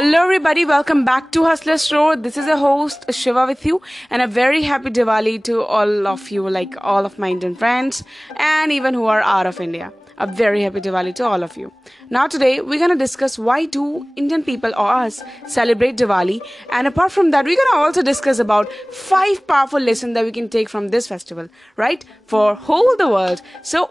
Hello, everybody. Welcome back to Hustlers Road. This is a host Shiva with you, and a very happy Diwali to all of you, like all of my Indian friends, and even who are out of India. A very happy Diwali to all of you. Now, today we're gonna discuss why do Indian people or us celebrate Diwali, and apart from that, we're gonna also discuss about five powerful lessons that we can take from this festival, right? For whole the world. So,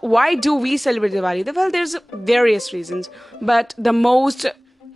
why do we celebrate Diwali? Well, there's various reasons, but the most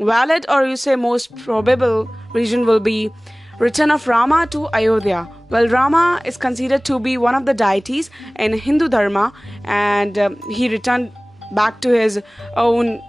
valid or you say most probable reason will be return of Rama to Ayodhya. Well, Rama is considered to be one of the deities in Hindu Dharma, and um, he returned back to his own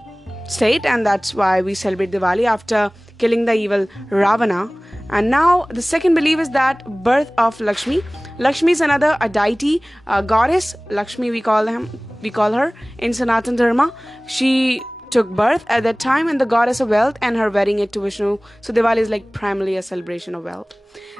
state, and that's why we celebrate Diwali after killing the evil Ravana. And now the second belief is that birth of Lakshmi. Lakshmi is another a deity, a goddess. Lakshmi we call him, we call her in Sanatan Dharma. She took birth at that time and the goddess of wealth and her wedding it to Vishnu. So Diwali is like primarily a celebration of wealth.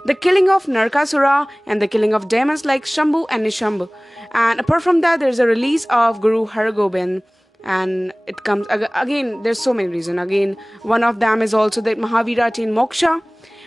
The killing of Narkasura and the killing of demons like Shambhu and Nishambhu. And apart from that, there's a release of Guru Hargobind and it comes again there's so many reasons again one of them is also that mahavira attained moksha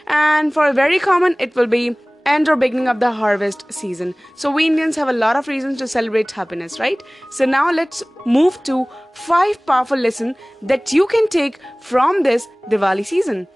and for a very common it will be end or beginning of the harvest season. So we Indians have a lot of reasons to celebrate happiness, right? So now let's move to five powerful lessons that you can take from this Diwali season.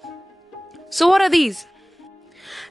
So what are these?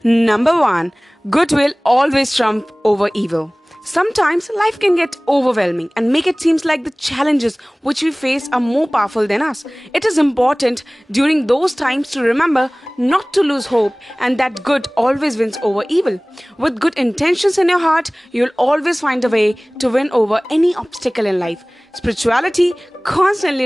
Number 1, goodwill always trump over evil. Sometimes life can get overwhelming and make it seems like the challenges which we face are more powerful than us. It is important during those times to remember not to lose hope and that good always wins over evil. With good intentions in your heart, you'll always find a way to win over any obstacle in life. Spirituality constantly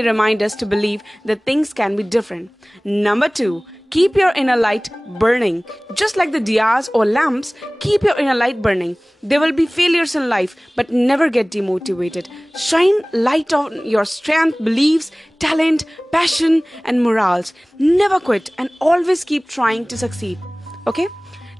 reminds us to believe that things can be different. Number 2, Keep your inner light burning. Just like the diyas or lamps, keep your inner light burning. There will be failures in life, but never get demotivated. Shine light on your strength, beliefs, talent, passion, and morals. Never quit and always keep trying to succeed. Okay?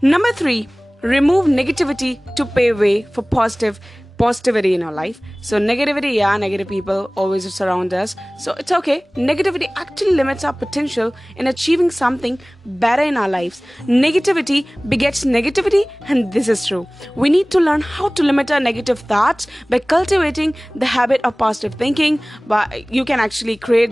Number three, remove negativity to pave way for positive positivity in our life. So, negativity, yeah, negative people always surround us. So, it's okay. Negativity actually limits our potential in achieving something better in our lives. Negativity begets negativity, and this is true. We need to learn how to limit our negative thoughts by cultivating the habit of positive thinking. But you can actually create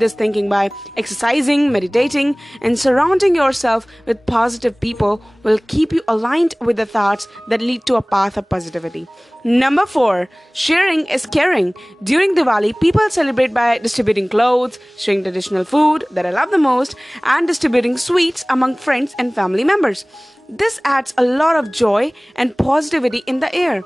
this thinking by exercising, meditating, and surrounding yourself with positive people will keep you aligned with the thoughts that lead to a path of positivity. Number four, sharing is caring. During Diwali, people celebrate by distributing clothes, sharing traditional food that I love the most, and distributing sweets among friends and family members. This adds a lot of joy and positivity in the air.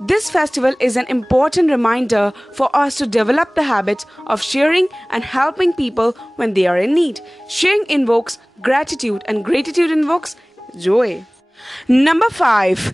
This festival is an important reminder for us to develop the habit of sharing and helping people when they are in need. Sharing invokes gratitude, and gratitude invokes joy. Number five,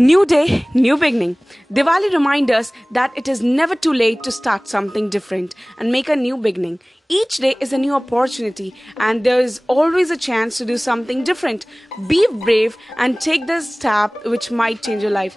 New day, new beginning. Diwali reminds us that it is never too late to start something different and make a new beginning. Each day is a new opportunity, and there is always a chance to do something different. Be brave and take the step which might change your life.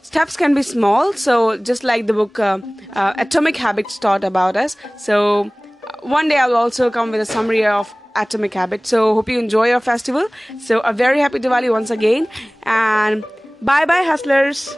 Steps can be small, so just like the book uh, uh, Atomic Habits taught about us. So, uh, one day I'll also come with a summary of Atomic Habits. So, hope you enjoy your festival. So, a very happy Diwali once again, and Bye bye, hustlers.